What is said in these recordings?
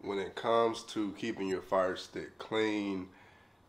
when it comes to keeping your fire stick clean,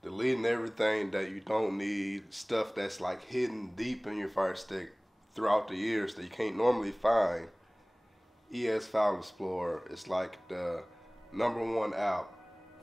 deleting everything that you don't need, stuff that's like hidden deep in your fire stick throughout the years that you can't normally find, ES File Explorer is like the number one app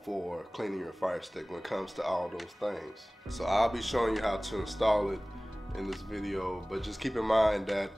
for cleaning your fire stick when it comes to all those things. So I'll be showing you how to install it in this video, but just keep in mind that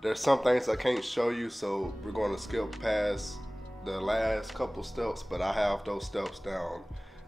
there's some things I can't show you, so we're going to skip past the last couple steps, but I have those steps down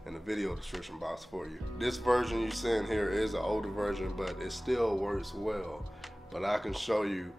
in the video description box for you. This version you're seeing here is an older version, but it still works well. But I can show you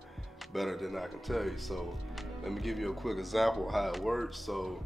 better than I can tell you. So let me give you a quick example how it works. So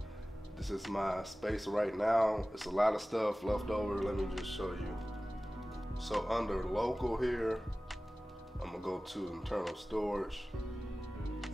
this is my space right now. It's a lot of stuff left over. Let me just show you. So under local here, I'm gonna go to internal storage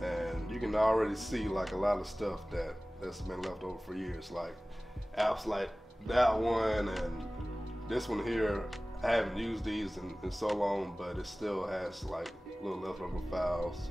and you can already see like a lot of stuff that that's been left over for years. Like apps like that one and this one here I haven't used these in, in so long but it still has like little leftover files.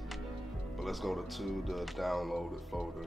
But let's go to, to the downloaded folder.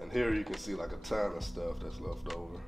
And here you can see like a ton of stuff that's left over.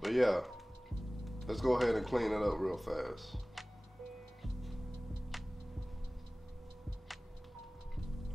But yeah let's go ahead and clean it up real fast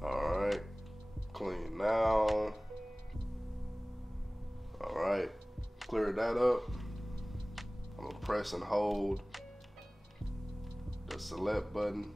Alright, clean now. Alright, clear that up. I'm gonna press and hold the select button.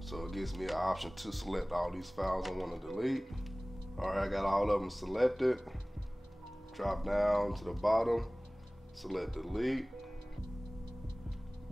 So it gives me an option to select all these files I wanna delete. Alright, I got all of them selected. Drop down to the bottom, select delete.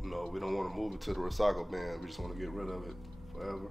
No, we don't want to move it to the recycle bin. We just want to get rid of it forever.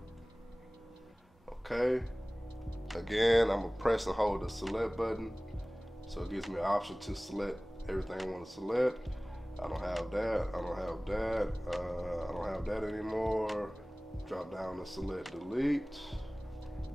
Okay. Again, I'm gonna press and hold the select button. So it gives me an option to select everything I want to select. I don't have that, I don't have that, uh, I don't have that anymore. Drop down to select delete.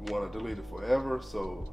We wanna delete it forever, so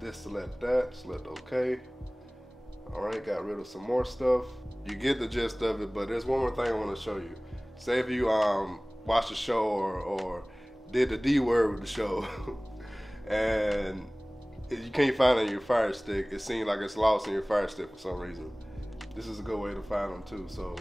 deselect that, select okay. All right, got rid of some more stuff. You get the gist of it, but there's one more thing I wanna show you. Say if you um, watch the show or, or did the D word with the show, and you can't find it in your fire stick. It seems like it's lost in your fire stick for some reason. This is a good way to find them too. So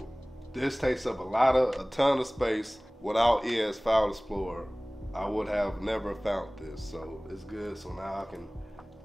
this takes up a lot of a ton of space. Without ES File Explorer, I would have never found this. So it's good. So now I can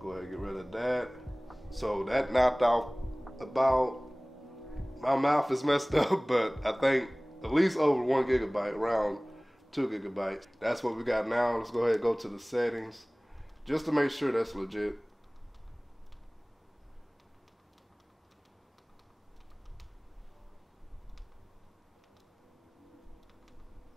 go ahead and get rid of that. So that knocked off about my mouth is messed up, but I think at least over one gigabyte around two gigabytes. That's what we got now. Let's go ahead and go to the settings just to make sure that's legit.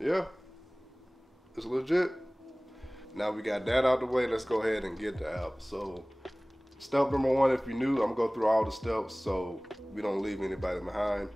Yeah, it's legit. Now we got that out the way, let's go ahead and get the app. So step number one, if you're new, I'm gonna go through all the steps so we don't leave anybody behind.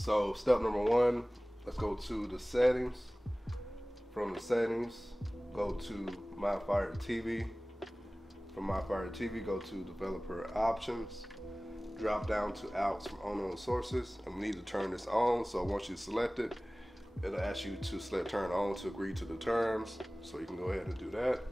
So step number one, let's go to the settings. From the settings, go to My Fire TV. From My Fire TV, go to developer options. Drop down to apps from unknown sources. And we need to turn this on. So once you select it, it'll ask you to select turn on to agree to the terms. So you can go ahead and do that.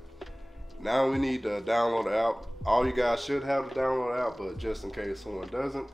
Now we need to download the app. All you guys should have to download app, but just in case someone doesn't,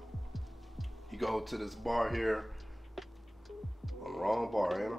you go to this bar here on the wrong bar, Anna.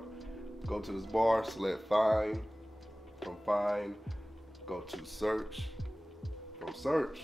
Go to this bar, select find. From find, go to search. From search,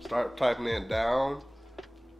start typing in down,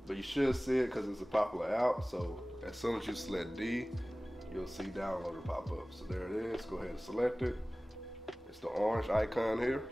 but you should see it because it's a popular app. So as soon as you select D, you'll see downloader pop up. So there it is. Go ahead and select it. It's the orange icon here.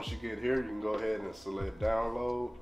Once you get here, you can go ahead and select download.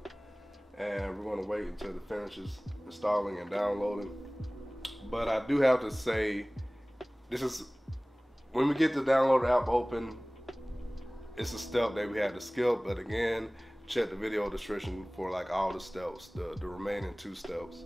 And we're gonna wait until it finishes installing and downloading. But I do have to say, this is, when we get the download app open, it's a step that we had to skip. But again, check the video description for like all the steps, the, the remaining two steps.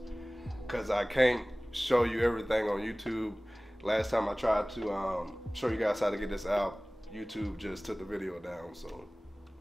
Cause I can't show you everything on YouTube. Last time I tried to um, show you guys how to get this out, YouTube just took the video down. So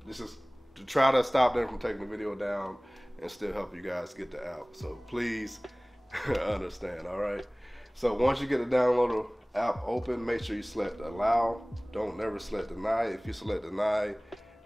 this is to try to stop them from taking the video down and still help you guys get the app. So please understand, all right? So once you get the download app open, make sure you select allow. Don't never select deny. If you select deny,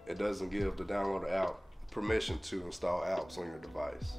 it doesn't give the downloader app permission to install apps on your device.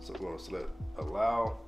So we're gonna select allow.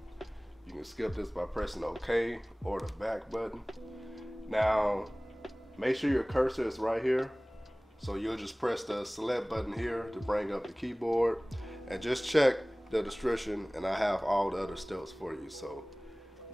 You can skip this by pressing OK or the back button. Now, make sure your cursor is right here. So you'll just press the select button here to bring up the keyboard and just check the description and I have all the other steps for you. So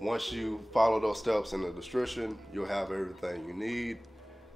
once you follow those steps in the description, you'll have everything you need.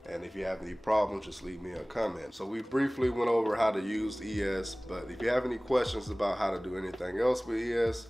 And if you have any problems, just leave me a comment. So we briefly went over how to use ES, but if you have any questions about how to do anything else with ES,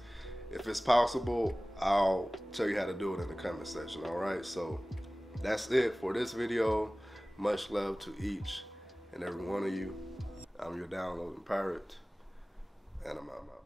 if it's possible, I'll tell you how to do it in the comment section, all right? So that's it for this video. Much love to each and every one of you. I'm your downloading pirate, and I'm out.